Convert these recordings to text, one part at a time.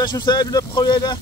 شو باش نسالو خويا له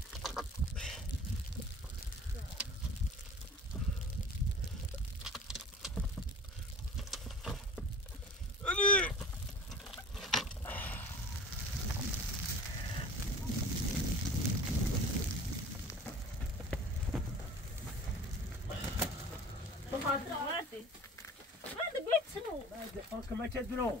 maquette de long.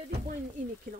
Shelly Boyne in a kilo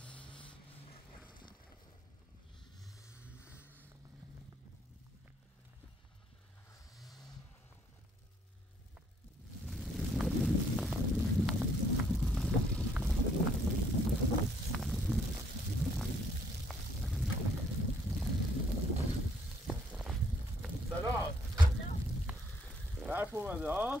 برف اومده ها؟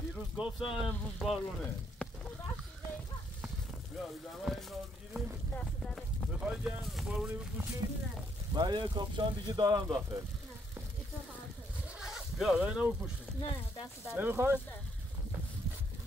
دیروز گفتن امروز بارونه. بیا بگیریم. می‌خوای جن بارونی بپوشی من یه کاپشان دیگه دارم داخل بیا بیا اینو بپوشی نه دست در نمی‌خوای؟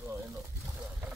بیا اینو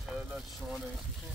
شاید شما نمیپوشی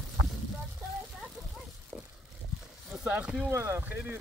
به سختی اومدم خیلی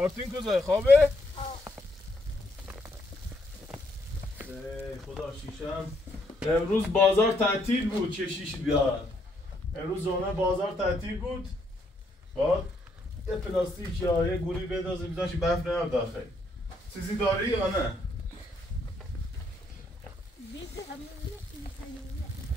آرتین کجای خوابه؟ خدا شیشم امروز بازار تعطیل بود چه شیش بیارن امروز جمعه بازار تعطیل بود بعد یه پلاستیک یا یه گوری بندازه میذاشی برف نمیاد داخل چیزی داری یا نه؟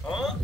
ها؟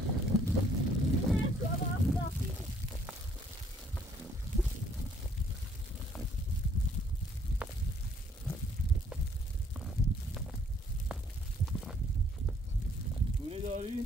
گوری داری؟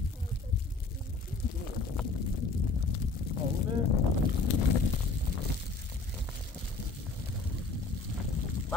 آونه؟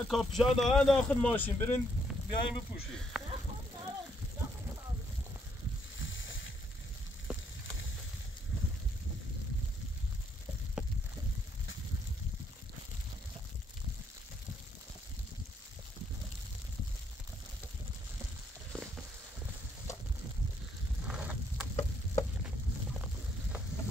من کاپشان دارم داخل ماشین. برین بیاین بپوشی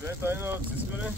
بیاین تا اینو چیز کنین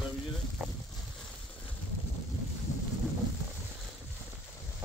بگیرین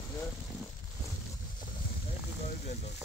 بیا. این دیگاری بنداز.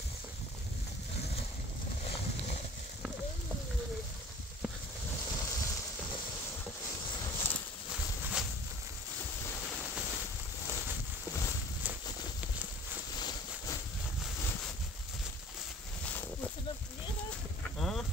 ها؟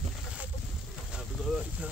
Ja, بذار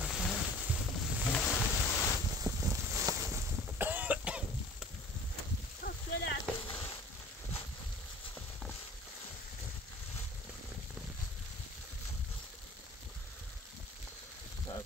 این طرف.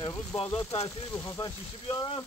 امروز بازار تعطیل بود خواستم شیشی بیارم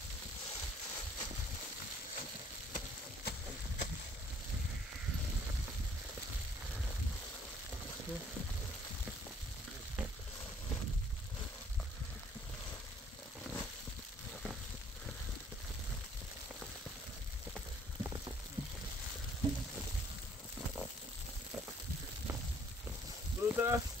برو طرف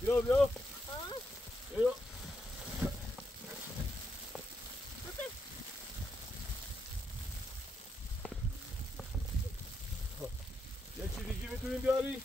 بیا بیا بیا یه چی دیگه می‌تونیم بیاری؟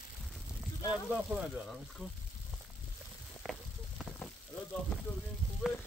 نه بودم خودم بیارم ایست کن الان داخل شو ببین خوبه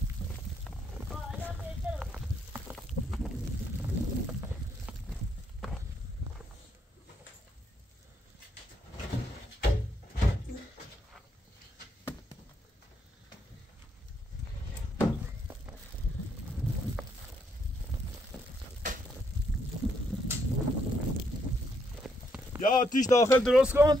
آتیش داخل درست کن.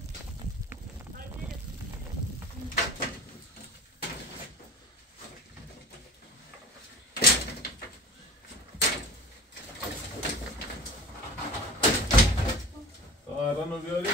رو بیاری.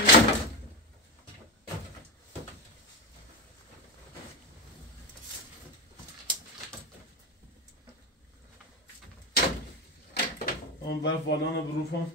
اون برف بالان رو بروفم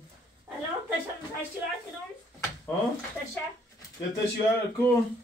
ها یه تشیار کن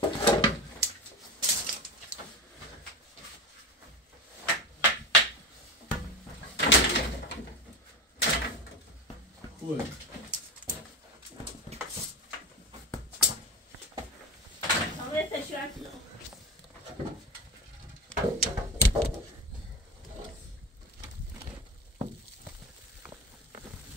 خوبه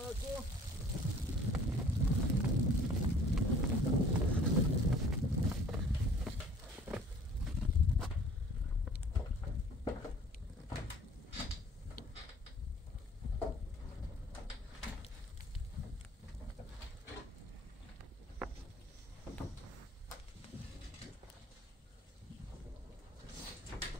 Marco.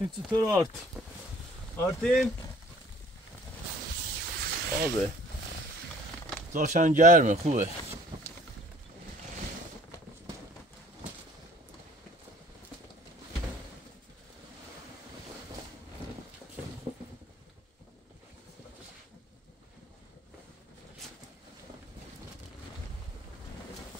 آرتین چطور آرتین؟ آرتین؟ آبه داشتن گرمه خوبه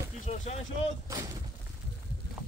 آتیش روشن شد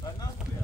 و نخوری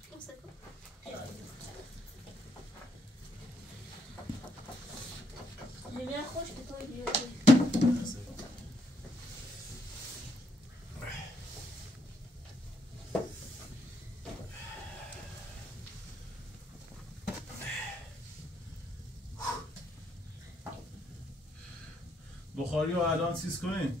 بخاری رو الان سیز کنیم؟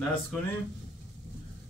نصب کنیم؟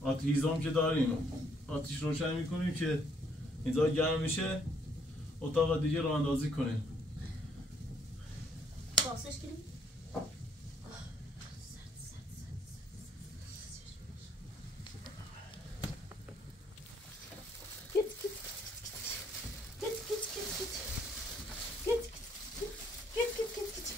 آتیزام که داریم. آتیش روشن می‌کنیم که اینجا گرم میشه. اتاق دیگه رو اندازی کنیم.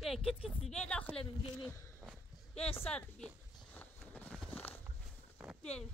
بیا کت کت بیا داخل بیا بیا بیا سر بیا بیا این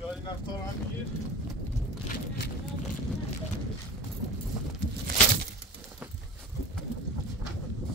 Joylar falan bir.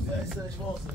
Neyse, hoş olsun.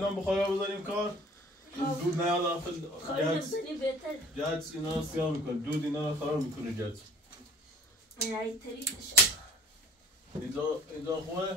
الان بخاری بذاریم کار؟ این دود نیاد آخر بهتر. جدس اینا سیاه می‌کنه دود اینا رو خراب می‌کنه طریقش اینجا اینجا خوبه؟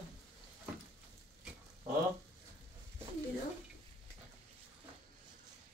ها؟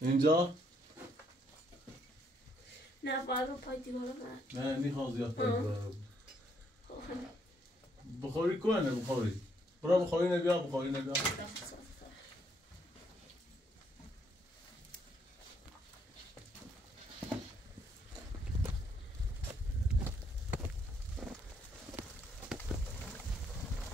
اینجا؟ نه باید رو پای دیوارو برد نه می‌خوام زیاد. پای خب بخاری کنه بخاری برو بخاری نبیا بخاری نبیا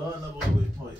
زیاد نباید پای.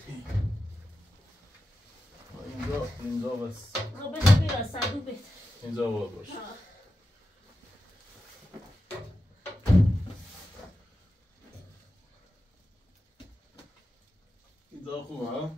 اینجا اینجا بس. اینجا باید باشه. اینجا خوبه ها؟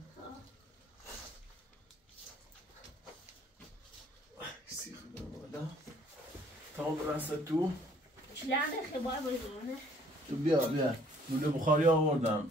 سیخ بالا. تمام برنسه تو. چلانه خبای بزرونه تو بیا بیا. لوله بخاری آوردم.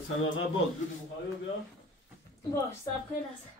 د- در صندوق باز لوله بخاری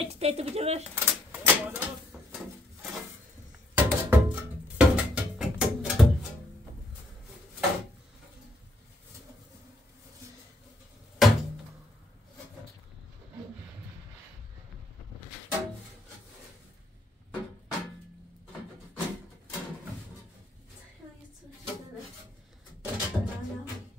بخويا له لب خواهی بالا نبوده؟ نه لوله تیتو بده باش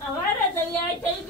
Agora, da minha tem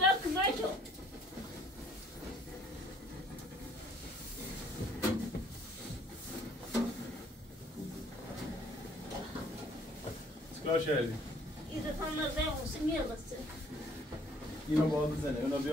Başardık. İyi de tanrı zevk olsun, iyi olasın. Yine bağlı seni, öne bir.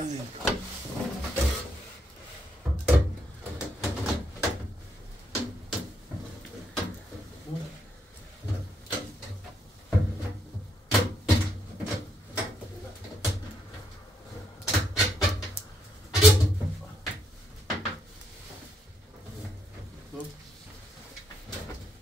وين تعالي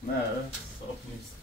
نه صاف نیست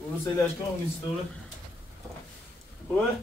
اونو سیلش کن نیست دوره خوبه؟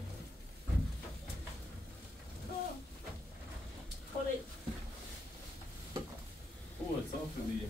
خوري خوبه صافه دیگه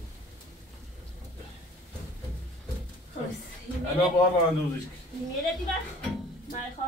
انا بار اندازش میره دیگه.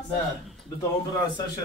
نه به تمام بر اثرش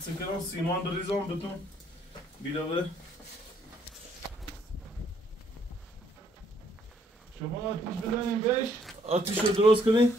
سکران سیمان بریزم بتون بیلاوه شما آتیش بزنیم بهش. آتیش رو درست کنیم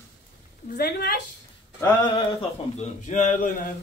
بزنیمش. اه تا خام بزنیمش هر دای نه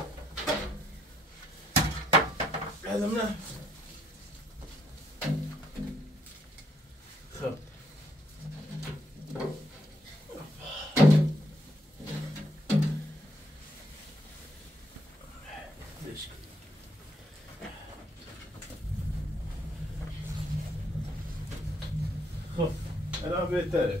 بهتره.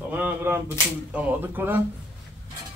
تا من برم بتون آماده کنم.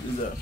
بیدار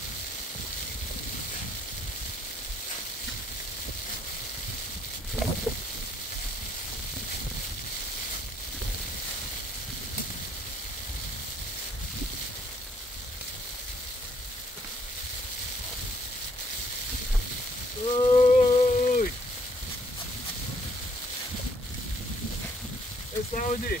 Saudi.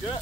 Yeah.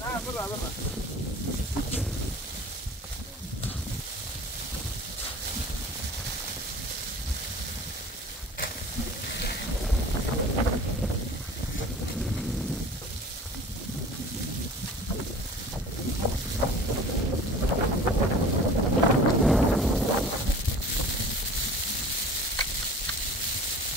لا برا برا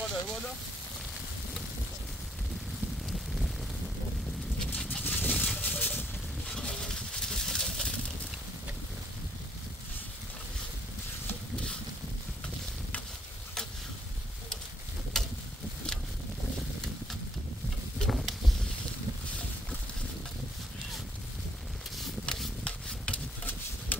بالا بالا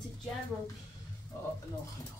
it's a general. آه لا خليه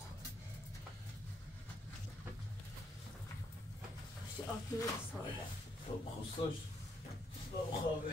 خش اكل صايع طب خصاش لا خابه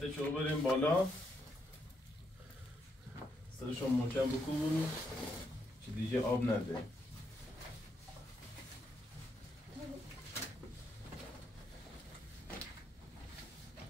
قطعه شو بریم بالا. سرشو محکم بکن که دیگه آب نده.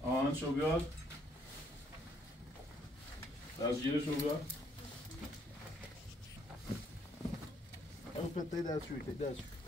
آهن شو بیار. دستگیر شو بیار. Oh, but they that's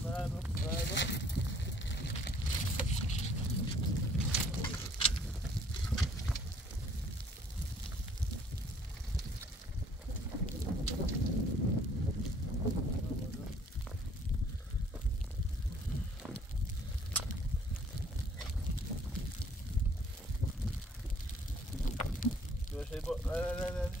Dale, dale.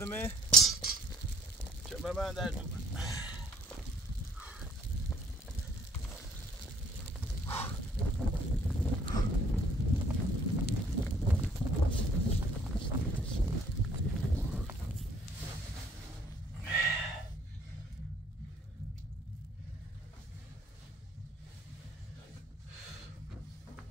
malzeme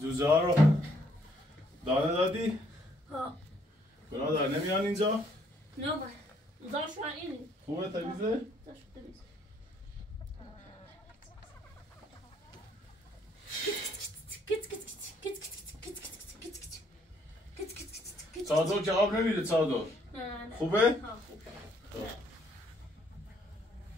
جوجه ها رو دانه دادی؟ ها گناه داره نمیان اینجا؟ نه شو اینی خوبه تمیزه؟ زار شو تمیز چادر که آب نمیره چادر خوبه؟ خوبه.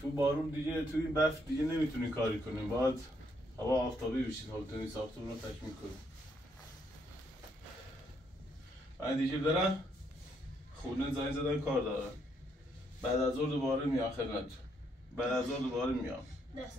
تو بارون دیگه تو این برف دیگه نمی‌تونین کاری کنیم باید هوا آفتابی بشین تا بتونین ساختمون رو تکمیل کنیم من دیگه برم خونه زنگ زدن کار دارم بعد از ظهر دوباره میام خدمت بعد از ظهر دوباره میام دست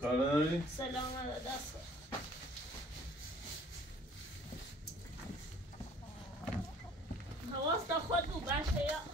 کار نداری؟ سلام دست حواس تا خود بود باشه یا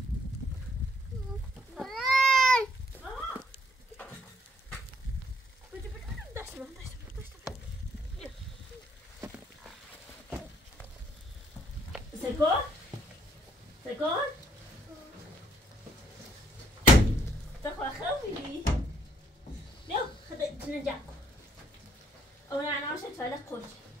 عشان تفعل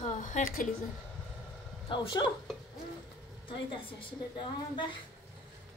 قوش ها هاي قليزة ها شو طيب ده عشان ده ده.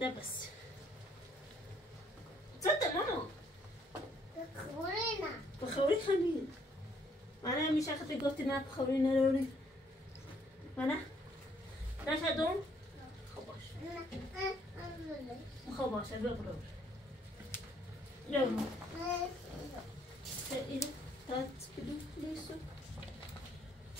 ده بس. تصدق ماما بخوري خليل أنا مش أخذت قلت إنها بخورينا لوري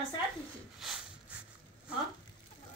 مسافت ها؟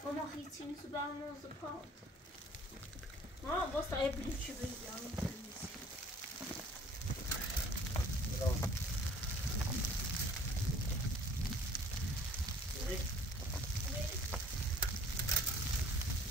ماما هیچی نیست برام زپاد ها باز تا ابری چی بگم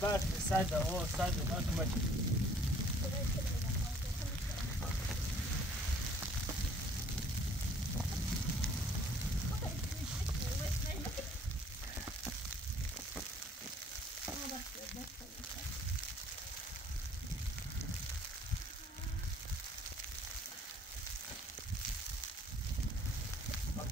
بعد سعد هو سعد ما تمشي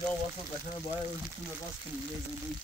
خانده واسه قشنگ باید روزتون رو راست کنیم یه زندگی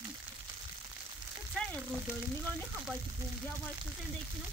چه رو داری؟ میگم می‌خوام باید بوم یا باید تو زندگی کنم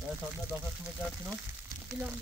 باید تا نه داخل کنم کرد کنم بلام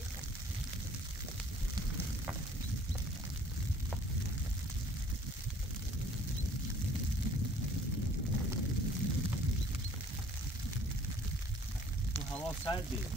تو هوا سرده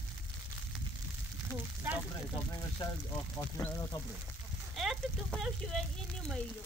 خوب تابره تابره بشه آتونه اینا تابره Essa tu broche aí no meio.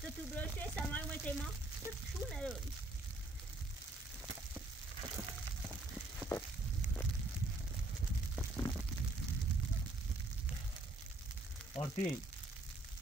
Se tu broche essa mãe vai ter mão, tu chuna hoje. آرتین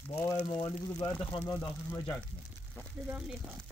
با مامانی بگو باید خاندان داخل کنم جنگ کنم بدون می‌خوام.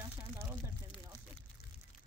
عشان دارون در بمي أصلا.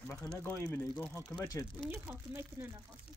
بخنا گاه ایمینه گاه ها کمه چید بود إني خاطر ما يكون أنا خاصة.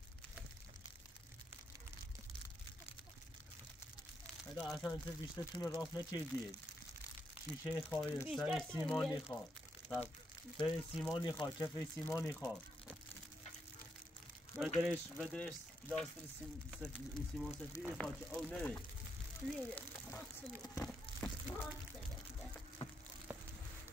اگه اصلا تو بیشتر تون راف نچیدید شیشه خواهی سر تو سیمانی یه- خواه. سر سیمانی خواه چفه سیمانی خواه. و درش و درش لاستر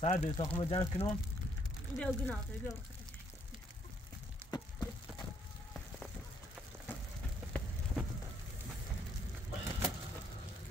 سیم سف- این سیمان سفیدی خواه چه او نده نيجي. أقسم. ما أقدر. سرده تاخم جنگ کنم بيو قناطر بيو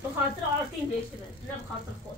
بخاطر عارفين ليش تبن لا بخاطر خود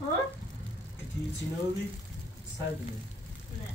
ها؟ کتی چینوری سرده نه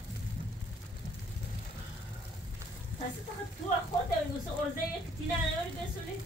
هسه تاخد تو خود داری بس ارزه یک تینا نوری بسولی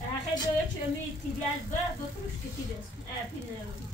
اخی دوی چمی تیلیال با بفروش کتی بس اپی نوری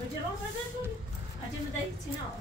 بجرام بزنولی اجا مدهی تینا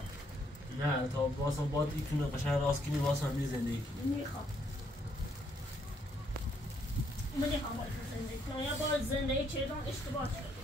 نه تا باسم باد ایتونه قشنگ راست کنی باسم می زندگی کنی می‌خوام می‌خوام باید زندگی. کنم یا باید زندگی چیدم اشتباه شد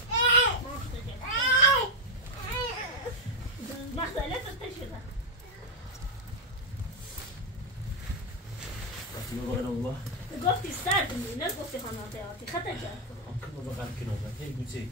مختلف گفتی سرد می نه گفتی خانواده آتی. خطر جد کنم بغیر کنم هی گوچه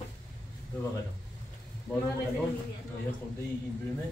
ما بغیر بزنیم میاد. یه خورده این برمه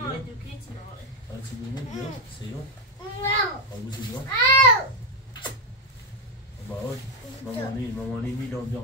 ما دوکی چی ناره حالا چی برمه بیا. سیو. آگوش بیا. باوش مامانی مامانی میدون بیا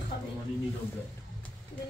خواهی مامانی میدون بیا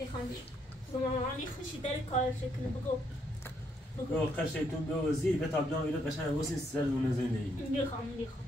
مامانی خوشی در کار شکل بگو. بگو. قشتون بیا وزیر به تابلان ایره قشنگ واسه سر دونه زندگی می‌خوام می‌خوام.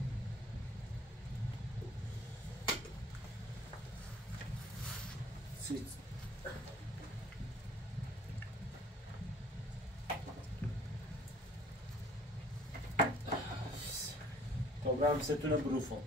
Program setune brufo.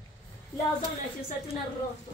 لازم نشی ستون الروتو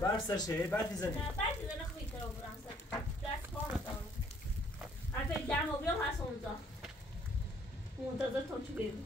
بر سر شه بعد می‌زنی بعد اذا نخوي كلام برانسا داس فانا الدعم وبيوم هسه ونزا منتظر تو چی بگو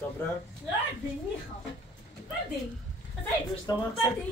Dobra. لا بدي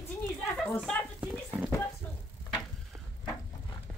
جنيز أساس Os- بعد جنيز بس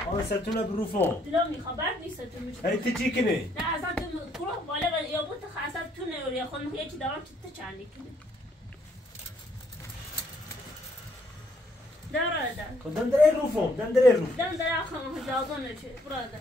اما ستونه بروفون دلو می‌خواد بعد نیست؟ تو میشه. هی تجي كني نه اصلا تو کروه بالا یا بود اصلا تو یا خود یه چی دوام چی چندی کنه داره ده قدام دري روفون دم دري روف دم آخر جوابونه چه براده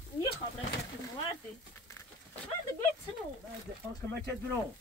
براده انت گفتی خان خان طبعا ستونه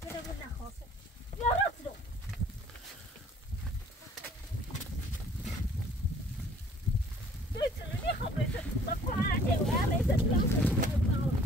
توغو نی خان خان می‌تونه براده نيتا يتت حاملي نيتا يبين واي واي كما تدرون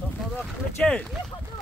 طبعا كل Show. تو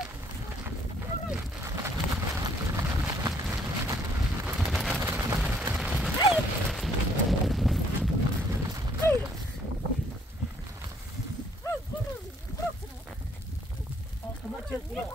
باشه دروغ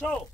کن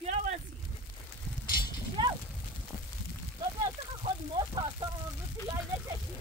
بیا وزی بیا. بابا تو خود موت تا اون تو یا نکشی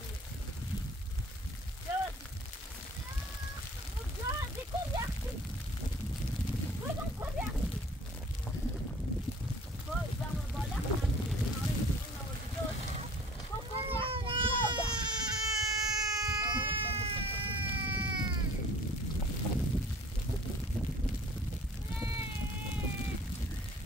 بیا وزی بیا وزی کن یختی کدوم کن یختی وای زمان بالا کنم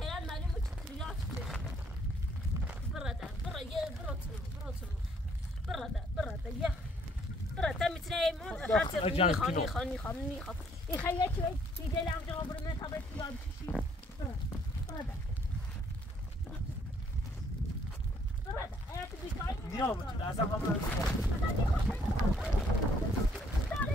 تیار معلومه چه تریاش برده برا یه برا تو برا تو برده برده یه برده می‌تونه مون خاطر می‌خوام می‌خوام می‌خوام می‌خوام این خیلی چه دیگه لام جواب برم تا به تیار چشی برده برده آیا تو بیچاره دیام لازم هم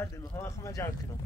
سرده می‌خوام خودم جمع کنم.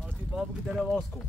آرتی بابو که دل باز کن.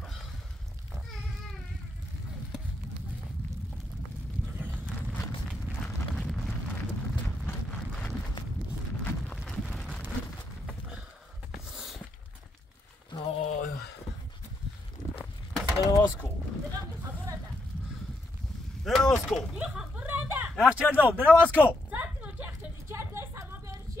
سما بیاری چی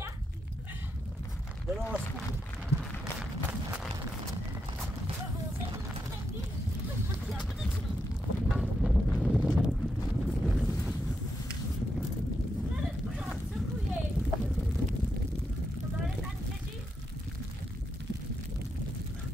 دراز کن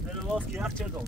دراز که یخچال دام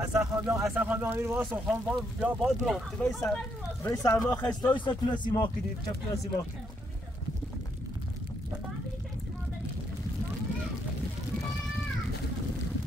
حسن خان بیا حسن خان بیا امیر واسه خان بیا باد برو وی سر وی سرما خسته است تو نسی ما کدید چپ نسی ما کدید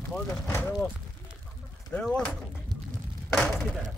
خان دراز کن دراز کن دراز که داره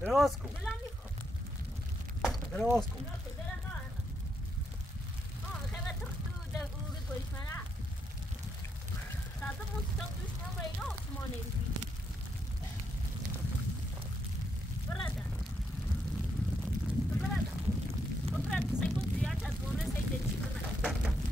دراز کن دراز کن دراز کن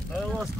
دراز کن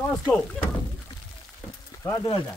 دراز کن بعد دراز دراز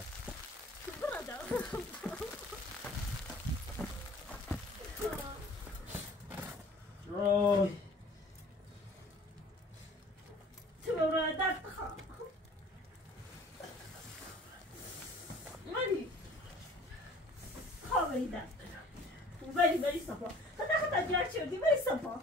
Very, very simple. خدا خدا جار شدی very simple.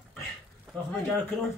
آخه جار کنم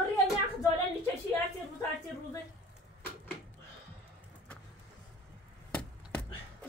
مریم یک داره نیچشی هرچی روز هرچی روزه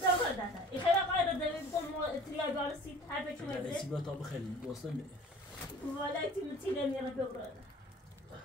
داره داره این خیلی غیر داره بگم ما تریای بارسید هر بچه می‌بره سیبا تا بخیلی بوسمه ولی تیم تیله میره بگره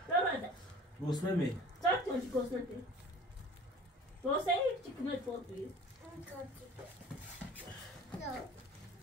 داره داره بوسمه تاک کنچی کسنه تی Você é que me falou isso.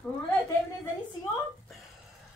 Olha, teve desenhou.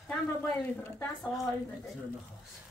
Tá uma boia me pra tá só olha pra ter. چرا نخواست؟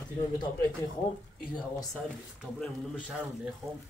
عطيناهم بطابلين خوم إلى هو صار بطابلين من مشعر ولا يخوم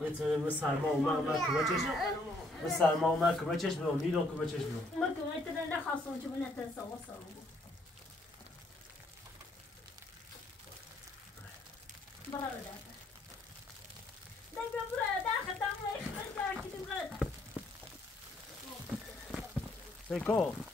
مثلا مسار ما وما ما كمتش مسار ما وما كمتش بلو ميلو كمتش بلو ما كمتش أنا خاصو جبنا تنسى وصلوا برا ولا داخل برا داخل داخل يخرج داخل كده غلط Take off.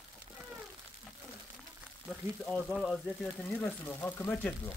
اگه نیست اول از اول از اینجا نمی رسونو. حق مچید برو.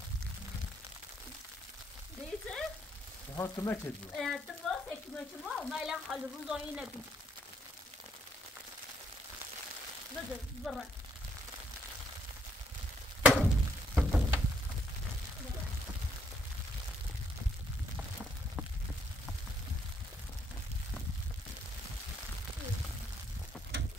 دیگه؟ تو حق مچید برو. یعنی تو اون تک مچم اول، حالا حلی روز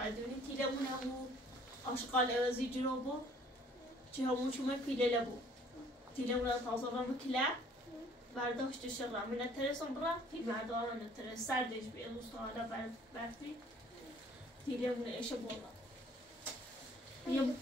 بعدوني تيلمون همو أشغال أوزي جنوبو چه همون شما پیله لبو تیلمون تازه را مکلا برداشتش را من نترسم برا فی مردان نترس سردش بی از حالا برد برفی. تیلمون ایش بولا یه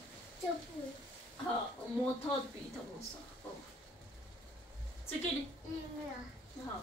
ها معتاد بی تماسا سکلی ها.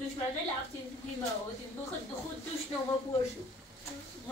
دشمنه لفتیم بیمه آدیم بخود خود دوش نوما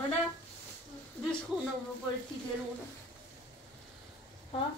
باشو منه دوش خون نوما بار تیلمونه ها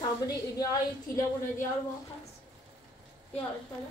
تعملي إني تيلمونه ديار ما هست ديار فلا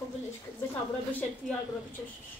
قبلش بتعمله بشت ديار برا بچشش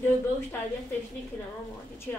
لو بوش تربیتش نکنم اما چه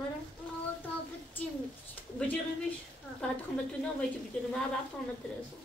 آخمون اذیت کنم بره بجربش بعد خمتونه ما يجي بجرب ما بعرف انا ترسم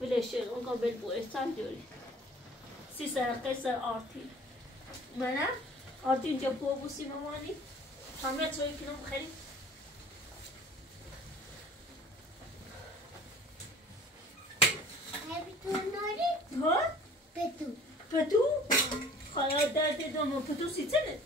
ولشه اونگا بل بوستان دیوری سی سر قصر آرتی منم آرتی اینجا بو بوسی مامانی همه توی کنم خیلی ها پتو خالا درد دومو پتو سی چنه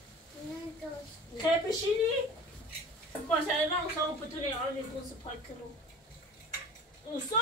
خیلی بشینی باشه من خواهم پتو نه آنی کنس پاک کنم اوسا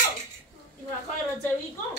این رکای را زوی گم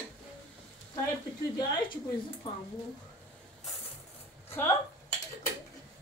تا پتو دیاره چی کنز پامو خب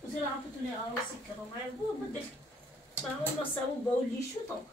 وزیر هم پتو نه آروسی کنم من بو بدل من اون نسبو باولی شدم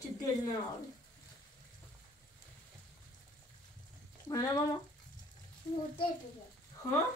چه دل نه آروی منم ماما ها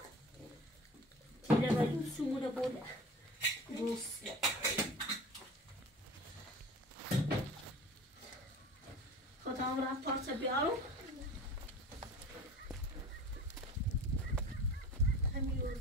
تیره ولی سمونه بوده دوست خودم را پارچه بیارم همین رو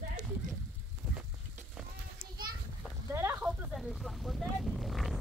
در دیگه داره خوب بزنش خود در دیگه Ani.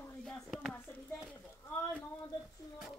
only that's what my city day is. I know that you know.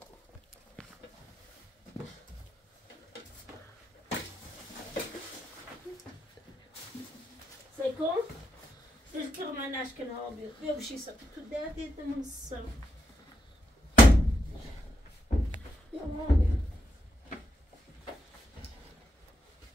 سيكون تذكر ما ناش كان هابي بيو شي سب كداتي تمن السب يا مامي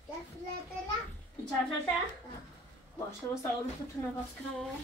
كيف لا تلا كيف لا تلا باشه وصلت تنا بس كمان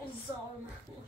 سال زال مخمور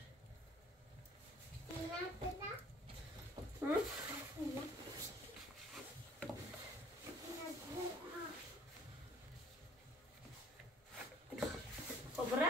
خب را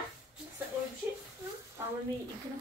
سأقول بشي تعمل مي يكره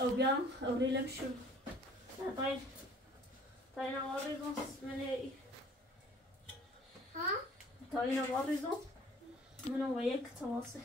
او بيام او ريلا بشو طيب طيب انا اوريكم من ايه طيب انا اوريكم من وياك تواصل.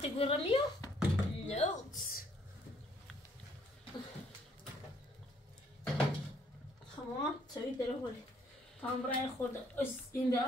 quanto guarda mio? Notes. Tamam, tabii telefonu. Tam buraya koyduk. Üstünde.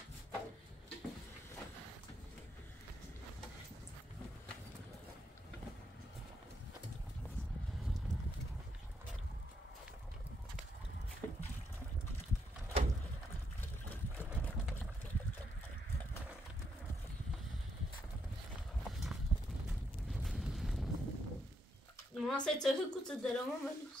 ասեց հկուցը դրամում էլուս։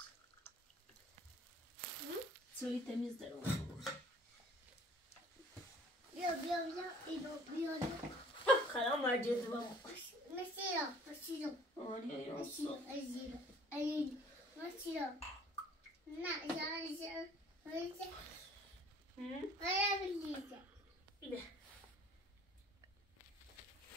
Ձույտ եմ ես դրամում։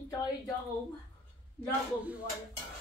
این دایی جاگو جاگو بیواره Sorry,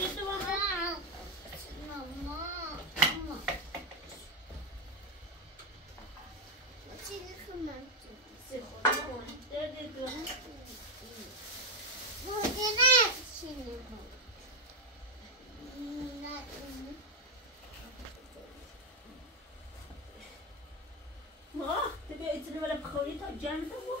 Cemre bu.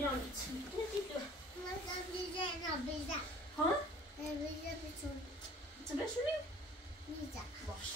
Yani çıktı gidiyor. Nasıl bize ne bize? Ha? Ne bize bir çocuk. Sıra şuraya. Bize. Var.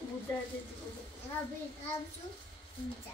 Bu da dedi bu. Abi abi şu bize.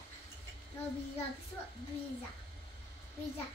Abi abi şu bize. Bize.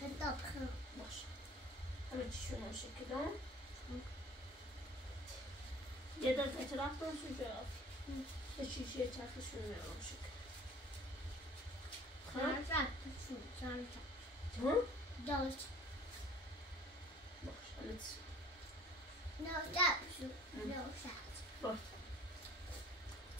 Hatta var. Evet şöyle şekilde. Ya da taraftan şu cevap. Şişeye çarpışmıyor olmuş. ها باش أنا تس No, that's no that. باش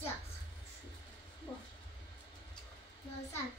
Just باش no that.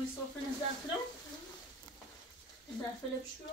Brown. انت خمس صوف من الداخل الداخل بشو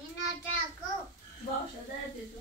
In a jago. باش هذا ديزو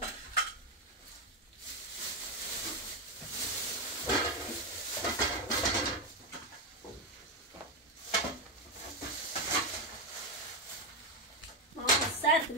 ما سرد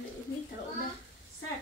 ولا سرد?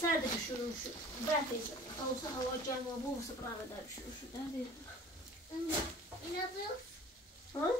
سرد بشو شو باتي او سهوا جامو بو سبرا بدا بشو شو ده In, in a roof. ها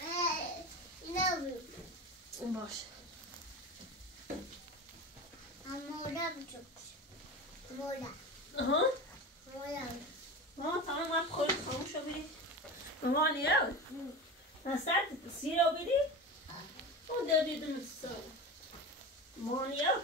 Uh, in a roof. باش I'm more than jokes. More than. ها More than. ما طبعا ما بخور خاموش بيدي ما نياو نسات سيرو بيدي وده دي دم السو ما نياو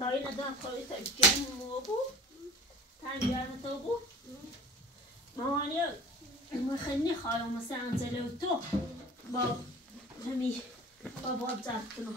طاين ده خوري تجمع موبو خالو مثلا انزلو تو باب همي بابا زارتنو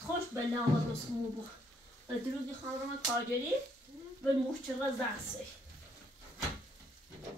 خوش بلا ما بس موبو ادروگی خانم کاجری به مشتغل زعسي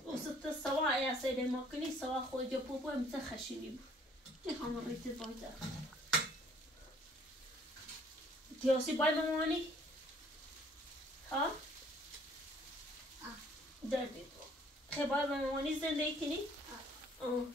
وست سوا يا سيدي ماكني سوا خود بوبو امتى خشيني بو. دي خانم ريت بايتا تيوسي باي ماماني ها؟ آه. دردي خي باي ماماني زندگی کنی؟ اه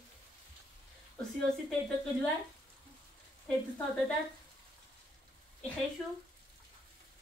و سیاسی تیت قلوه تیت ساددت اخی شو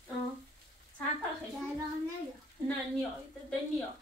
اه چند تا خیشو Banana. نه نیا ده نیا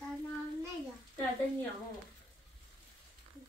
Banana. ده ده نیا ماما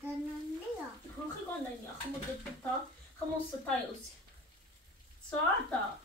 Banana. هم خي قلنا نیا خمو دتا خمو ستا يوسي ساعتا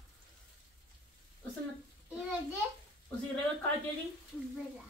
وسم Ina de وزي ريو كاجري bela.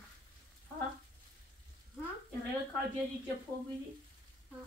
ها Huh? ريو كاجري جپو بيدي ها.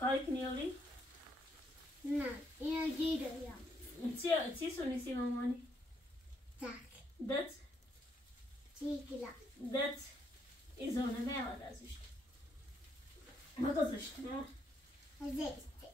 كاي كنيوري Na, ina de da ya. تي تي سوني سي ماماني Tak. دت Tigla. دت إزونا ما هذا زشت ما قصشت ما Zeste.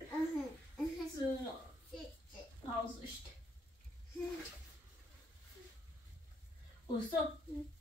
Mhm. Mhm. زونا Zeste. هاوزشت وصو دتا تا تيوري إملا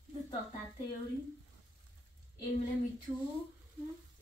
ميتو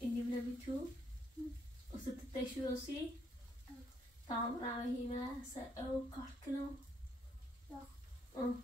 إملا ميتو وصو تتشوسي تامرا هيما سأو كاركنو اه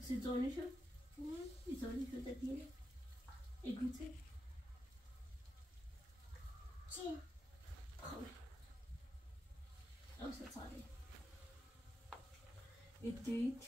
وصو زوني شو Mhm. زوني شو تدير Écoutez, چی؟ خب او ستاره دید دید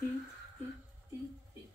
دید دید دید دید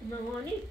مامانی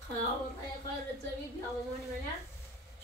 خلاص غير الزبيب يا ماماني منع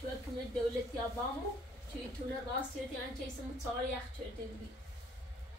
شو كم الدولة يا بامو شو يتون الراس يدي عن شيء اسمه تصاري أخشر تبي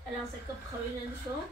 الآن سكب خوينا نشوف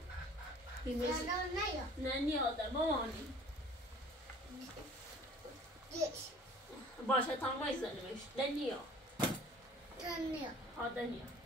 في ميز سلام نیا ناني هذا ماماني دیش باشا تام ما يزلمش دنيا تنیا هذا دنيا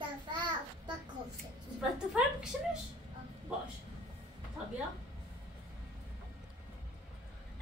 دفعه بکوشه بتفهم بكشمش باش طب يا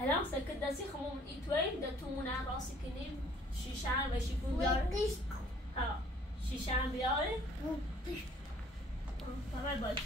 الان سكت دسي خموم ايتوين دا تومنا راسي كنيم شيشان بشيكون دار ویدیش ها شيشان بياري فما باش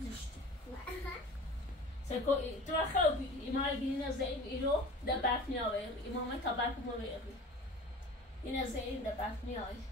زشتي سکو تو خوب اما این این از دباف نیاوری اما من تباف مواری این از این دباف نیاوری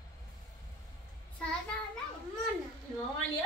سادا نه من نه من یا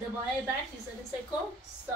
دبای بافی سر سکو سو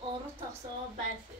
اور تا سو بافی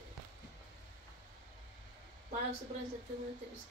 ما اصلا زدن نتیسک